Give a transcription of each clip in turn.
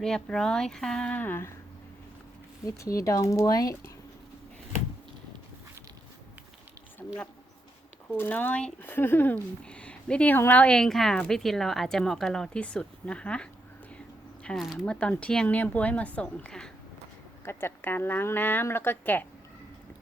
เรียบร้อยค่ะ วิธีดองบวยสำหรับครูน้อย วิธีของเราเองค่ะ วิธีเราอาจจะเหมาะกับเราที่สุดนะคะค่ะเมื่อตอนเที่ยงเนี่ยบวยมาส่งค่ะ ก็จัดการล้างน้ำแล้วก็แกะ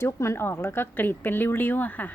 จุกมันออกแล้วก็กรีดเป็นริ้วๆอะค่ะ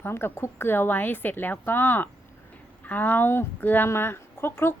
พร้อมกับคลุกเกลือไว้เสร็จแล้วก็เอาเกลือมาคลุก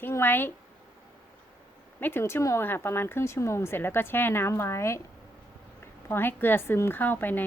ทิ้งไว้ ไม่ถึงชั่วโมงค่ะ ประมาณครึ่งชั่วโมงเสร็จแล้วก็แช่น้ำไว้ พอให้เกลือซึมเข้าไปใน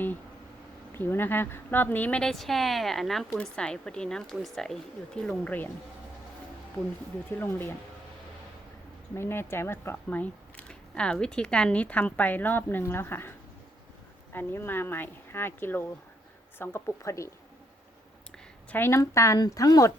ผิวนะคะ รอบนี้ไม่ได้แช่น้ำปูนใสพอดีน้ำปูนใสอยู่ที่โรงเรียน ปูนอยู่ที่โรงเรียน ไม่แน่ใจว่ากรอบไหมอ่าวิธีการนี้ทำไปรอบหนึ่งแล้วค่ะ อันนี้มาใหม่ห้ากิโลสองกระปุกพอดี ใช้น้ำตาลทั้งหมด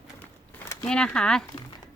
นี่นะคะ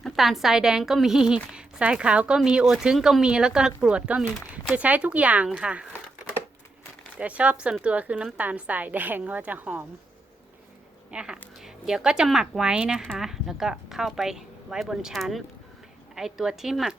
น้ำตาลทรายแดงก็มีทรายขาวก็มีโอทึงก็มีแล้วก็กรวดก็มีคือใช้ทุกอย่างค่ะ แต่ชอบส่วนตัวคือน้ำตาลทรายแดงเพราะจะหอมเนี่ยค่ะ เดี๋ยวก็จะหมักไว้นะคะ แล้วก็เข้าไปไว้บนชั้น ไอตัวที่หมัก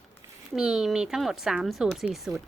มีมีทั้งหมด 3 สูตร 4 สูตร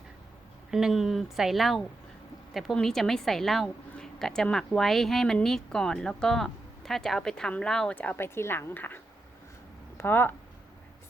อันหนึงใส่เหล้าแต่พวกนี้จะไม่ใส่เหล้าก็จะหมักไว้ให้มันนิ่ก่อนแล้วก็ถ้าจะเอาไปทำเหล้าจะเอาไปทีหลังค่ะ เพราะ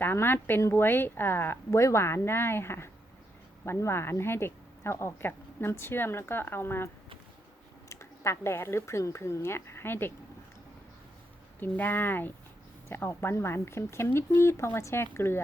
สามารถเป็นบวยบวยหวานได้ค่ะ หวานหวานให้เด็กเอาออกจากน้ำเชื่อมแล้วก็เอามาตากแดดหรือผึ่งผึ่งๆเนี้ยให้เด็กกินได้ จะออกหวานหวานๆเค็มๆนิดๆเพราะว่าแช่เกลือ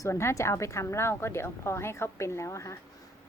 ส่วนถ้าจะเอาไปทำเหล้าก็เดี๋ยวพอให้เขาเป็นแล้วค่ะ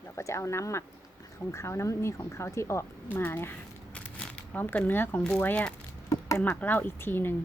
เราก็จะเอาน้ำหมักของเขาน้ำนี่ของเขาที่ออกมาเนี่ยค่ะพร้อมกับเนื้อของบวยอะไปหมักเหล้าอีกทีหนึ่ง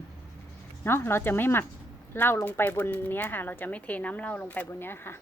เนาะเราจะไม่หมัก เหล้าลงไปบนเนี้ยค่ะ เราจะไม่เทน้ำเหล้าลงไปบนเนี้ยค่ะ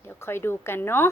เดี๋ยวคอยดูกันเนาะ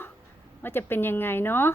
ว่าจะเป็นยังไงเนาะ